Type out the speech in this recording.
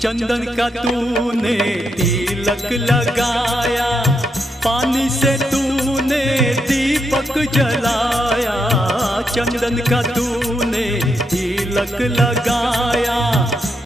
चंदन का तूने तिलक लगाया, पानी से तूने दीपक जलाया, चंदन का तूने तिलक लगाया।